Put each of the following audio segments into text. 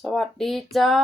สวัสดีจ้า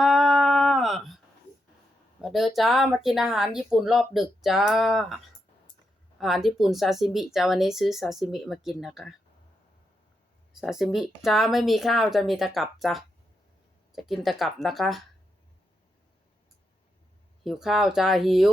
มาเด้อจ้า มากินอาหารญี่ปุ่นรอบดึกจ้า อาหารญี่ปุ่นซาซิมิจ้าวันนี้ซื้อซาซิมิมากินนะคะซาซิมิจ้าไม่มีข้าวจะมีตะกับจ้ะจะกินตะกับนะคะ หิวข้าวจ้าหิว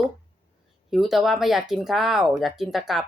หิวแต่ว่าไม่อยากกินข้าว อยากกินตะกับ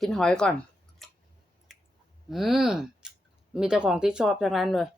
กินหอยก่อน อืม มีแต่ของที่ชอบทั้งนั้นเลย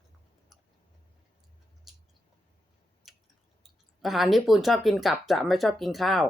อาหารญี่ปุ่นชอบกินกับจะไม่ชอบกินข้าว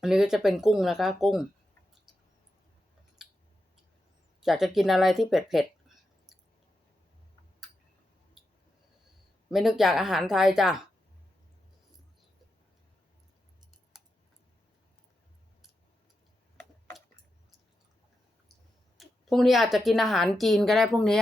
อันนี้ก็จะเป็นกุ้งนะคะ กุ้ง อยากจะกินอะไรที่เผ็ดเผ็ดไม่นึกอยากอาหารไทยจ้ะ พรุ่งนี้อาจจะกินอาหารจีนก็ได้พรุ่งนี้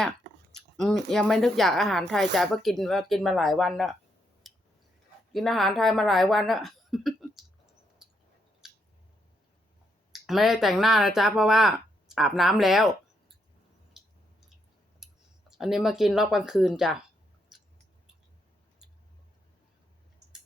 อืมยังไม่นึกอยากอาหารไทยจ้ะเพราะกินว่ากินมาหลายวันแล้วกินอาหารไทยมาหลายวันแล้วไม่ได้แต่งหน้านะจ๊ะเพราะว่า อาบน้ำแล้ว อันนี้มากินรอบกลางคืนจ้ะ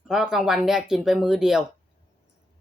เพราะกลางวันเนี่ยกินไปมื้อเดียว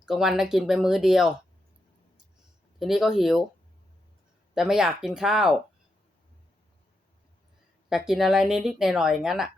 กลางวันนะกินไปมื้อเดียว ทีนี้ก็หิว แต่ไม่อยากกินข้าวอยากกินอะไรนิดๆหน่อยๆอย่างนั้นอะ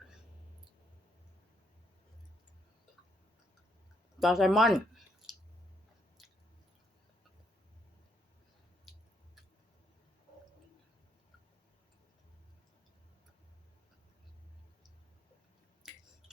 ปลาแซลมอน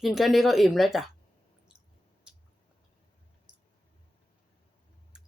กินแค่นี้ก็อิ่มแล้วจ้ะ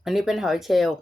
อันนี้เป็นหอยเชลล์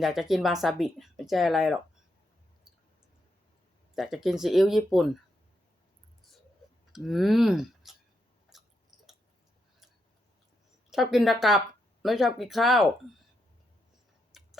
อยากจะกินวาซาบิไม่ใช่อะไรหรอก อยากจะกินซีอิ๊วญี่ปุ่น อืม ชอบกินตะกับ ไม่ชอบกินข้าว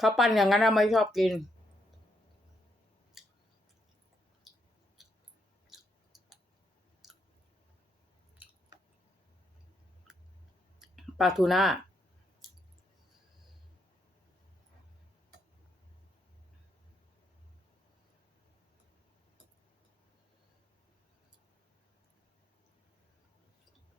ข้าวปั้นอย่างนั้นไม่ชอบกิน ปลาทูน่า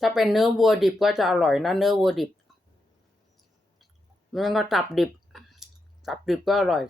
ถ้าเป็นเนื้อวัวดิบก็จะอร่อยนะเนื้อวัวดิบมันก็ตับดิบ ตับดิบก็อร่อย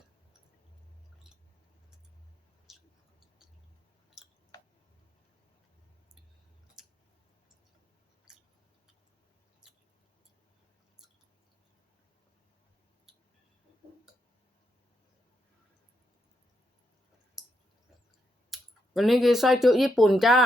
วันนี้คือซอยจุญี่ปุ่นจ้า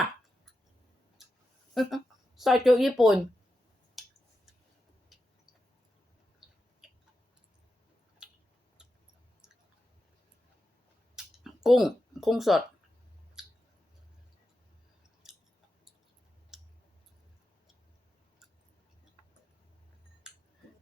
ซอยจุญี่ปุ่น กุ้ง กุ้งสด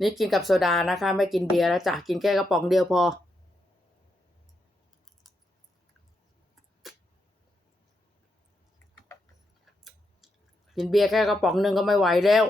นี่กินกับโซดานะคะ ไม่กินเบียร์แล้วจ้ะ กินแค่กระป๋องเดียวพอ กินเบียร์แค่กระป๋องหนึ่งก็ไม่ไหวแล้ว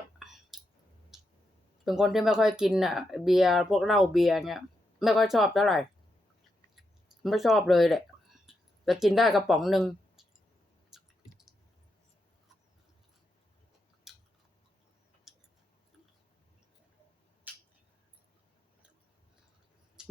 เป็นคนที่ไม่ค่อยกินอะ เบียร์พวกเหล้าเบียร์เนี่ยไม่ค่อยชอบเท่าไหร่ไม่ชอบเลยแหละแต่กินได้กระป๋องหนึ่ง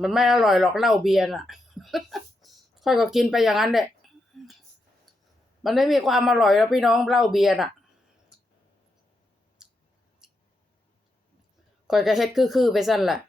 มันไม่อร่อยหรอกเหล้าเบียร์น่ะ ค่อยก็กินไปอย่างนั้นแหละ มันไม่มีความอร่อยแล้วพี่น้องเหล้าเบียร์น่ะ ค่อยก็เฮ็ดคือๆไปสั้นแหละ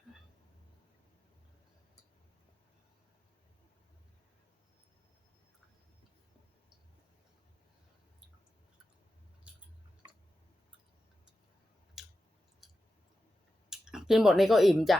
กินหมดนี้ก็อิ่มจ้ะ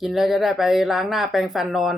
กินแล้วจะได้ไปล้างหน้าแปรงฟันนอน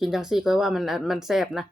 กินจังซี่ก็ว่ามันมันแซ่บนะ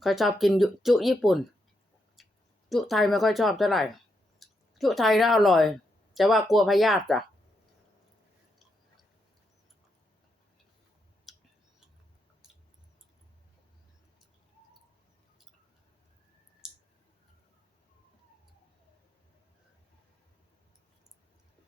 เขาชอบกินยุจุญี่ปุ่น จุไทยไม่ค่อยชอบเท่าไหร่ จุไทยน่าอร่อย แต่ว่ากลัวพยาธิจ้ะ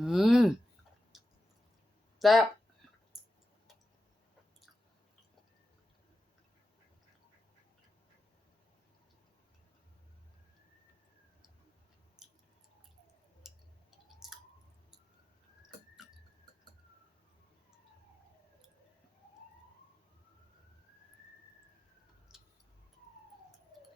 อืมแซ่บ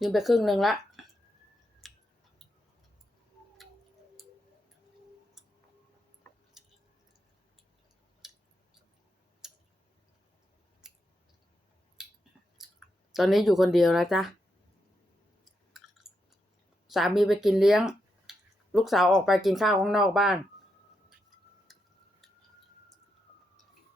ยิงไปครึ่งหนึ่งละ ตอนนี้อยู่คนเดียวนะจ๊ะ สามีไปกินเลี้ยง ลูกสาวออกไปกินข้าวข้างนอกบ้าน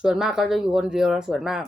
ส่วนมากก็จะอยู่คนเดียวแล้วส่วนมาก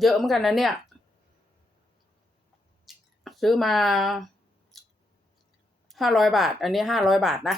เยอะเหมือนกันนะเนี่ย ซื้อมาห้าร้อยบาท อันนี้ห้าร้อยบาทนะ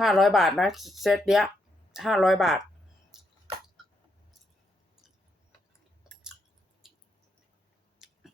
ห้าร้อยบาทนะ เซตเนี้ยห้าร้อยบาท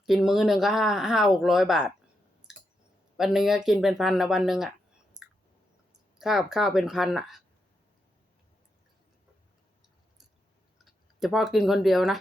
กินมื้อหนึ่งก็ห้าห้าหกร้อยบาท วันหนึ่งก็กินเป็นพันนะวันหนึ่งอะ่ะข้าวกับข้าวเป็นพันอะ่ะเฉพาะกินคนเดียวนะ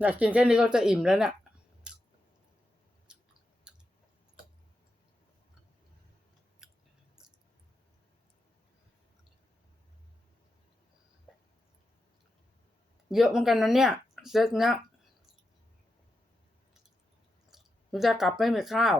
อยากกินแค่นี้ก็จะอิ่มแล้วเนี่ยเยอะเหมือนกันนะเนี่ยเซตเนี้ยจะกลับไม่มีข้าว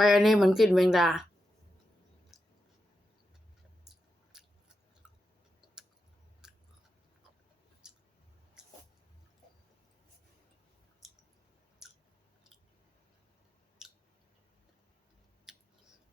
ใบอันนี้เหมือนกลิ่นแมงดา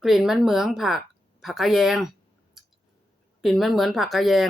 กลิ่นมันเหมือนผัก ผักกระแยง กลิ่นมันเหมือนผักกระแยง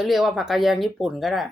จะเรียกว่าผักกระแยงญี่ปุ่นก็ได้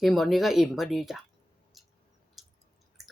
กินหมดนี้ก็อิ่มพอดีจ้ะ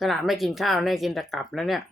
ขนาดไม่กินข้าวเนี่ยกินแต่กลับแล้วเนี่ย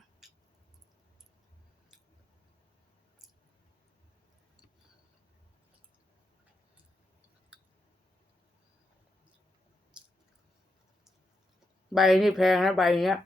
ใบนี่แพงนะใบเนี้ย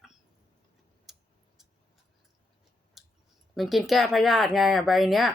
มันกินแก้พยาธิไงใบเนี้ย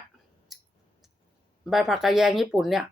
ใบผักกระแยงญี่ปุ่นเนี่ย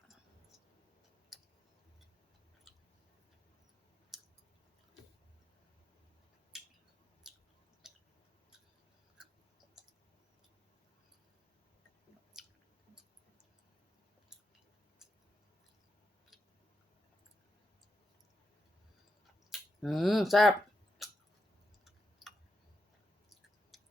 อืมแซ่บ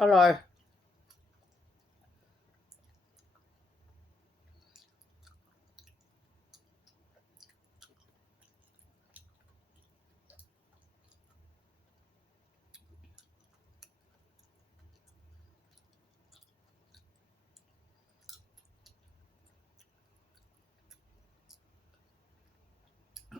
อร่อย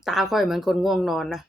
ตาค่อยเหมือนคนง่วงนอนนะ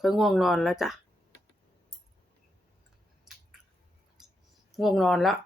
ค่อยง่วงนอนแล้วจ้ะ ง่วงนอนแล้ว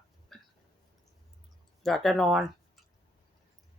อยากจะนอน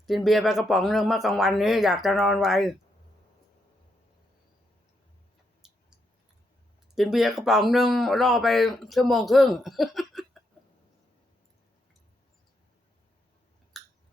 กินเบียร์ไปกระป๋องหนึ่งเมื่อกลางวันนี้ อยากจะนอนไว กินเบียร์กระป๋องหนึ่งล่อไปชั่วโมงครึ่ง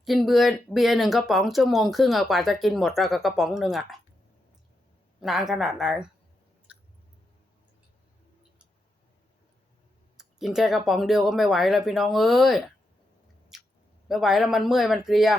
กินเบียร์เบียร์หนึ่งกระป๋องชั่วโมงครึ่งอะกว่าจะกินหมดแล้วก็กระป๋องหนึ่งอะนานขนาดไหน กินแค่กระป๋องเดียวก็ไม่ไหวแล้วพี่น้องเอ้ยไม่ไหวแล้วมันเมื่อยมันเพลีย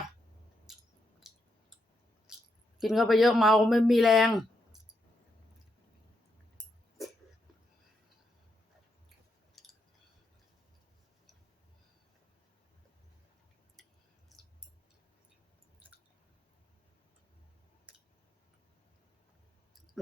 กินเข้าไปเยอะเมาไม่มีแรง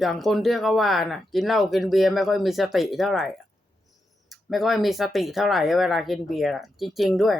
อย่างคนที่เขาว่าน่ะ กินเหล้ากินเบียร์ไม่ค่อยมีสติเท่าไหร่ ไม่ค่อยมีสติเท่าไหร่เวลากินเบียร์จริง ๆ ด้วย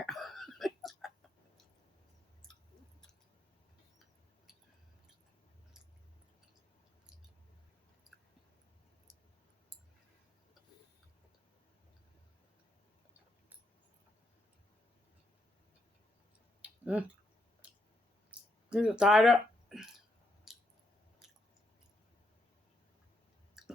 อืมนี่สุดท้ายแล้ว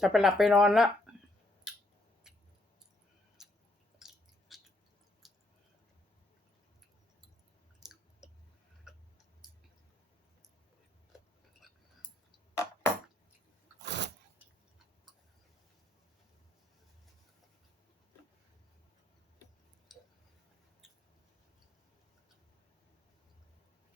จะไปหลับไปนอนแล้ว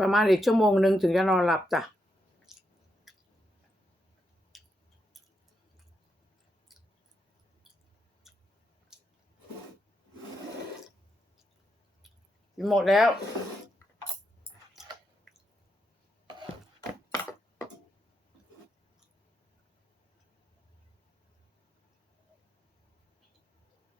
ประมาณอีกชั่วโมงหนึ่งถึงจะนอนหลับจ้ะหมดแล้ว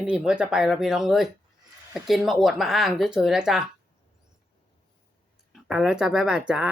กินอิ่มก็จะไปละพี่น้องเลยกินมาอวดมาอ้างเฉยๆแล้วจ้ะไปแล้วจ้ะบ๊ายบายจ้า